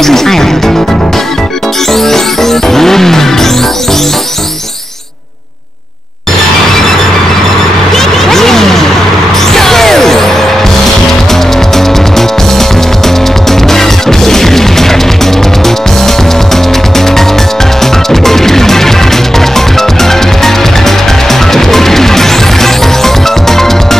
Christmas Island.